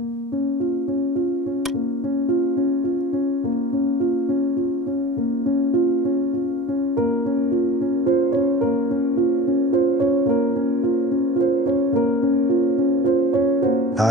Hi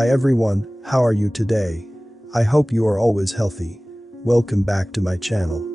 everyone, how are you today? I hope you are always healthy. Welcome back to my channel.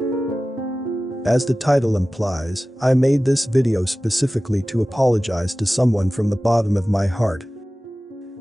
As the title implies, I made this video specifically to apologize to someone from the bottom of my heart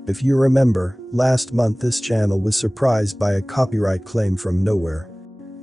if you remember, last month this channel was surprised by a copyright claim from nowhere.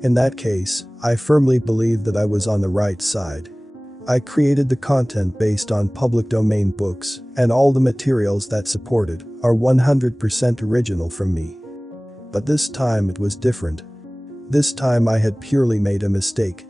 In that case, I firmly believe that I was on the right side. I created the content based on public domain books, and all the materials that supported are 100% original from me. But this time it was different. This time I had purely made a mistake.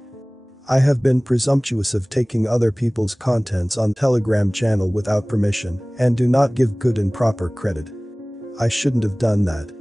I have been presumptuous of taking other people's contents on Telegram channel without permission and do not give good and proper credit. I shouldn't have done that.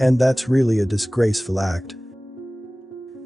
And that's really a disgraceful act.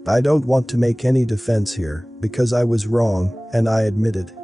I don't want to make any defense here, because I was wrong, and I admit it.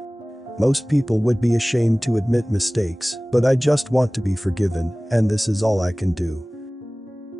Most people would be ashamed to admit mistakes, but I just want to be forgiven, and this is all I can do.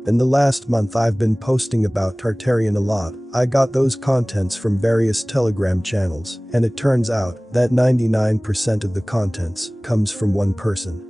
In the last month I've been posting about Tartarian a lot, I got those contents from various telegram channels, and it turns out that 99% of the contents comes from one person.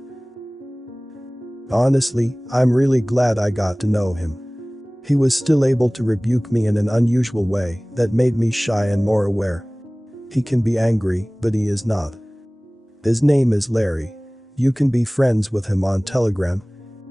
Honestly, I'm really glad I got to know him. He was still able to rebuke me in an unusual way that made me shy and more aware. He can be angry, but he is not. His name is Larry. You can be friends with him on Telegram.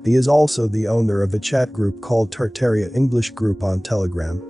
He is also the owner of a chat group called Tartaria English Group on Telegram.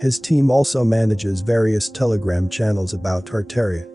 His team also manages various Telegram channels about Tartaria.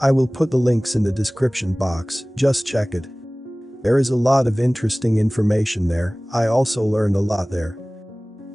I will put the links in the description box, just check it. There is a lot of interesting information there, I also learned a lot there.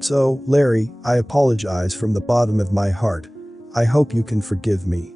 So, Larry, I apologize from the bottom of my heart. I hope you can forgive me.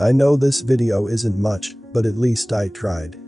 I know this video isn't much, but at least I tried.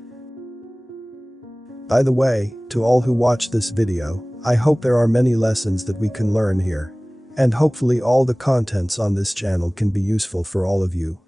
By the way, to all who watch this video, I hope there are many lessons that we can learn here. And hopefully all the contents on this channel can be useful for all of you.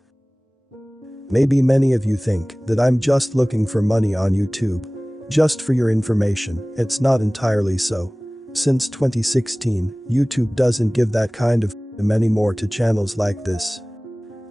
Maybe many of you think that I'm just looking for money on YouTube. Just for your information, it's not entirely so. Since 2016, YouTube doesn't give that kind of anymore to channels like this.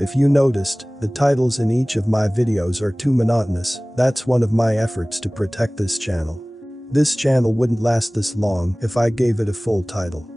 If you noticed, the titles in each of my videos are too monotonous, that's one of my efforts to protect this channel. This channel wouldn't last this long if I gave it a full title.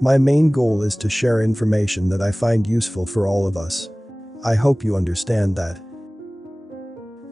My main goal is to share information that I find useful for all of us. I hope you understand that.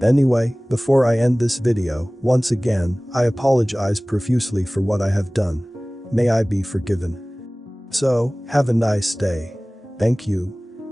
Anyway, before I end this video, once again, I apologize profusely for what I have done. May I be forgiven. So, have a nice day. Thank you.